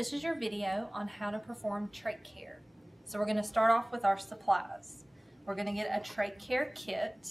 This is your video on how to perform trach care. So we're going to start off with our supplies. We're going to get a trach care kit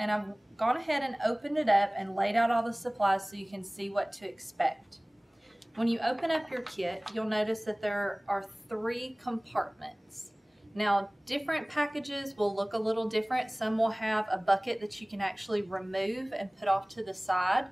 and I've gone ahead and opened it up and laid out all the supplies so you can see what to expect. When you open up your kit, you'll notice that there are three compartments. Now, different packages will look a little different. Some will have a bucket that you can actually remove and put off to the side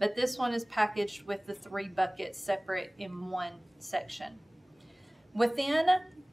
but this one is packaged with the three buckets separate in one section. Within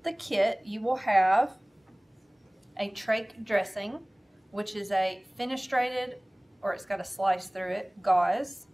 the kit, you will have a trach dressing, which is a fenestrated, or it's got a slice through it, gauze.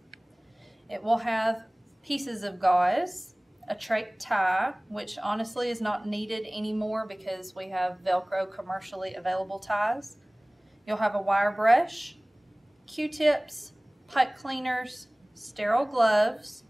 It will have pieces of gauze, a trach tie, which honestly is not needed anymore because we have Velcro commercially available ties. You'll have a wire brush, Q-tips, pipe cleaners, sterile gloves,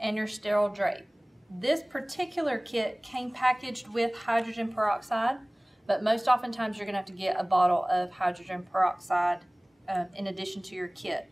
and your sterile drape. This particular kit came packaged with hydrogen peroxide, but most oftentimes you're going to have to get a bottle of hydrogen peroxide um, in addition to your kit.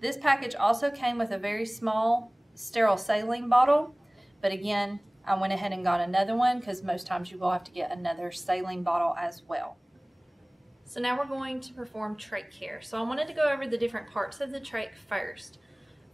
This package also came with a very small sterile saline bottle, but again, I went ahead and got another one because most times you will have to get another saline bottle as well. So now we're going to perform trach care. So I wanted to go over the different parts of the trach first.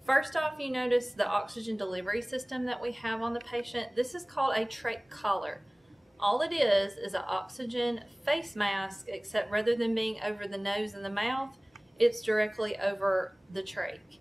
First off, you notice the oxygen delivery system that we have on the patient. This is called a trach collar. All it is is an oxygen face mask, except rather than being over the nose and the mouth, it's directly over the trach.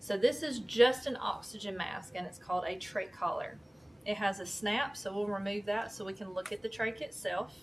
So this is just an oxygen mask and it's called a trach collar. It has a snap, so we'll remove that so we can look at the trach itself.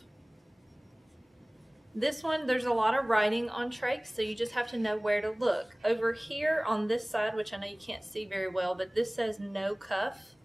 This one, there's a lot of writing on trachs, so you just have to know where to look. Over here on this side, which I know you can't see very well, but this says no cuff.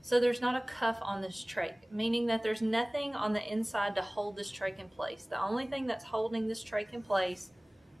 So there's not a cuff on this trach, meaning that there's nothing on the inside to hold this trach in place. The only thing that's holding this trach in place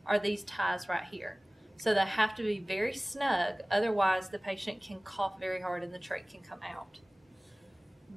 are these ties right here. So they have to be very snug, otherwise the patient can cough very hard and the trach can come out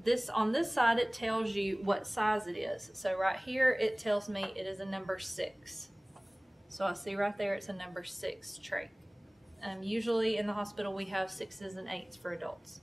this on this side it tells you what size it is. So right here it tells me it is a number six. So I see right there it's a number six trach. um, usually in the hospital we have sixes and eights for adults.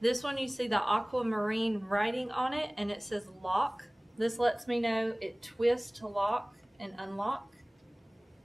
This one you see the aquamarine writing on it and it says lock. This lets me know it twists to lock and unlock.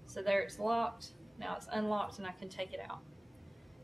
So there it's locked. Now it's unlocked and I can take it out.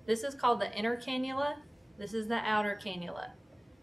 This is called the inner cannula. This is the outer cannula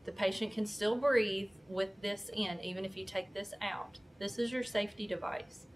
the patient can still breathe with this in, even if you take this out. This is your safety device.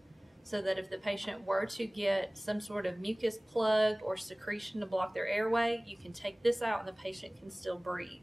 So that if the patient were to get some sort of mucus plug or secretion to block their airway, you can take this out and the patient can still breathe.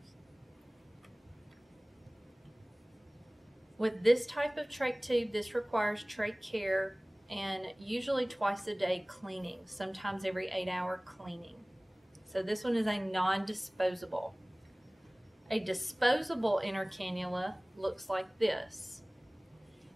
With this type of trach tube, this requires trach care and usually twice a day cleaning, sometimes every eight hour cleaning. So this one is a non-disposable. A disposable inner cannula looks like this.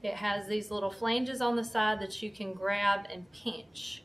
It has these little flanges on the side that you can grab and pinch.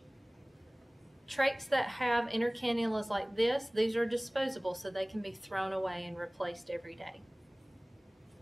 Trachs that have inner cannulas like this, these are disposable so they can be thrown away and replaced every day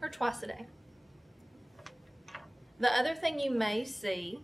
or twice a day. The other thing you may see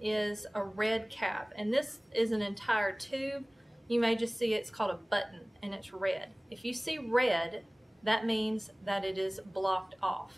is a red cap and this is an entire tube. You may just see it's called a button and it's red. If you see red, that means that it is blocked off.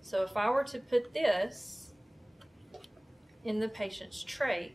So if I were to put this in the patient's trach,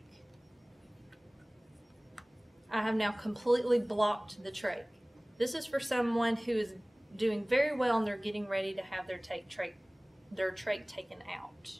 I have now completely blocked the trach. This is for someone who is doing very well and they're getting ready to have their, take, trach, their trach taken out.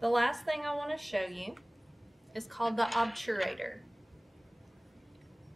The last thing I want to show you is called the obturator.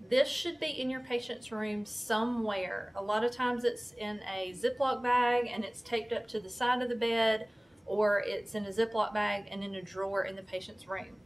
This should be in your patient's room somewhere. A lot of times it's in a Ziploc bag and it's taped up to the side of the bed or it's in a Ziploc bag and in a drawer in the patient's room.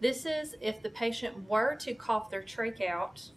This is if the patient were to cough their trach out,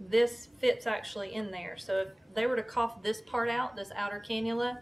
this fits actually in there. So if they were to cough this part out, this outer cannula,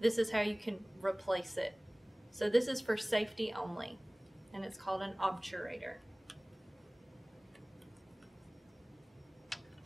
this is how you can replace it. So this is for safety only and it's called an obturator.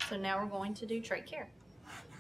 So now we're going to do trach care.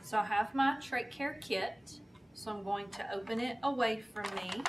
So I have my trach care kit. So I'm going to open it away from me.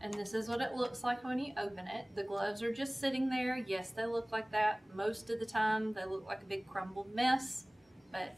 And this is what it looks like when you open it. The gloves are just sitting there. Yes, they look like that. Most of the time, they look like a big crumbled mess, but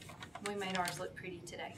we made ours look pretty today.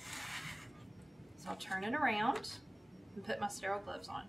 So I'll turn it around and put my sterile gloves on.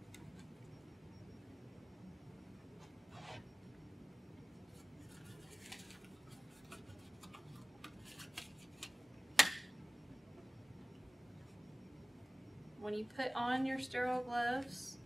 When you put on your sterile gloves,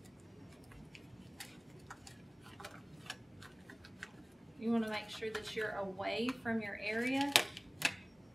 you want to make sure that you're away from your area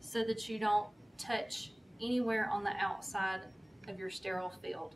so that you don't touch anywhere on the outside of your sterile field.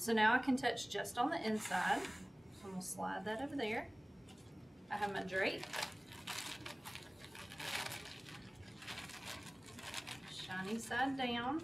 So now I can touch just on the inside. So I'm to slide that over there. I have my drape. Shiny side down.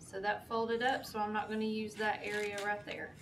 So that folded up, so I'm not to use that area right there.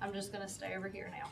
I'm just to stay over here now.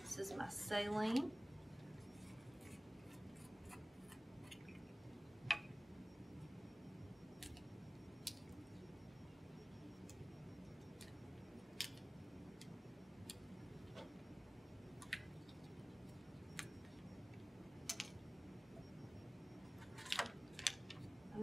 This is my saline.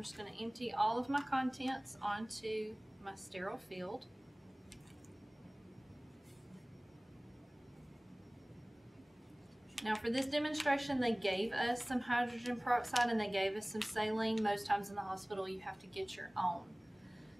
Just going to empty all of my contents onto my sterile field. Now for this demonstration, they gave us some hydrogen peroxide and they gave us some saline. Most times in the hospital, you have to get your own.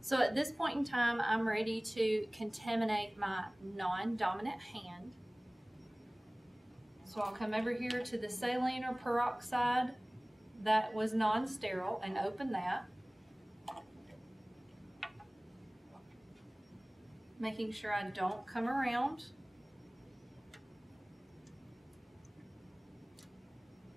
So at this point in time, I'm ready to contaminate my non-dominant hand. So I'll come over here to the saline or peroxide that was non-sterile and open that. Making sure I don't come around.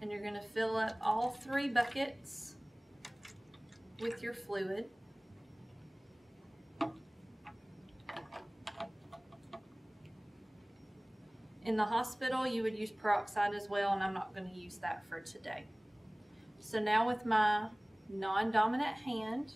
And you're going to fill up all three buckets with your fluid. In the hospital, you would use peroxide as well, and I'm not going to use that for today. So now with my non-dominant hand,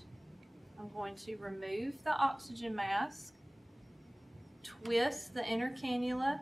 I'm going to remove the oxygen mask, twist the inner cannula,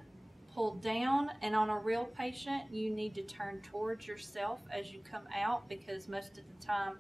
pull down, and on a real patient, you need to turn towards yourself as you come out because most of the time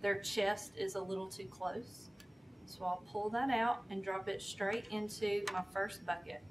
their chest is a little too close. So I'll pull that out and drop it straight into my first bucket.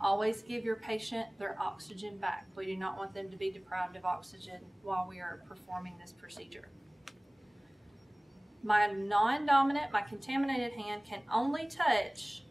Always give your patient their oxygen back. We do not want them to be deprived of oxygen while we are performing this procedure. My non-dominant, my contaminated hand can only touch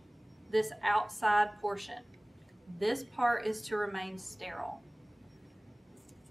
this outside portion. This part is to remain sterile.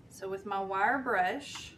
So with my wire brush,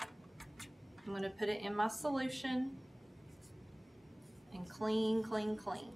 I'm going to put it in my solution and clean, clean, clean.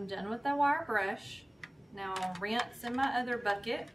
I'm done with the wire brush. Now I'll rinse in my other bucket.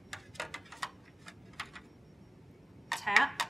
Tap.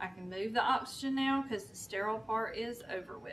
I can move the oxygen now because the sterile part is over with.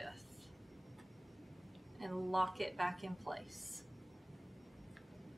And lock it back in place.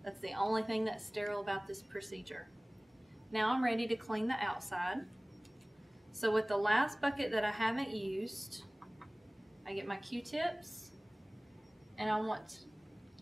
That's the only thing that's sterile about this procedure. Now I'm ready to clean the outside. So with the last bucket that I haven't used, I get my Q-tips and I want,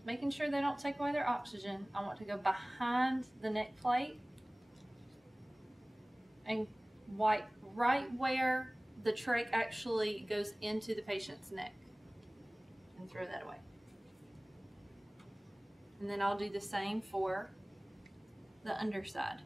making sure they don't take away their oxygen, I want to go behind the neck plate and wipe right where the trach actually goes into the patient's neck and throw that away. And then I'll do the same for the underside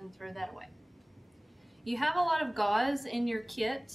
and throw that away. You have a lot of gauze in your kit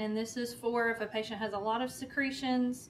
and this is for if a patient has a lot of secretions,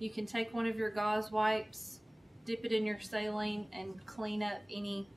you can take one of your gauze wipes, dip it in your saline, and clean up any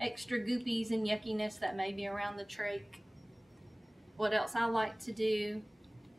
extra goopies and yuckiness that may be around the trach. What else I like to do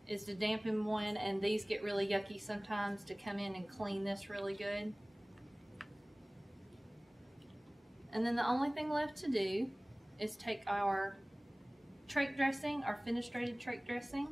is to dampen one, and these get really yucky sometimes, to come in and clean this really good. And then the only thing left to do is take our trach dressing, our fenestrated trach dressing,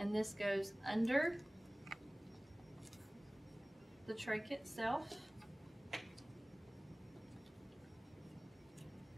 and this goes under the trach itself.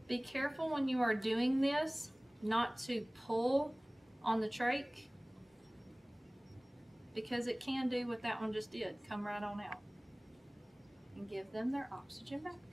Be careful when you are doing this not to pull on the trach because it can do what that one just did come right on out and give them their oxygen back.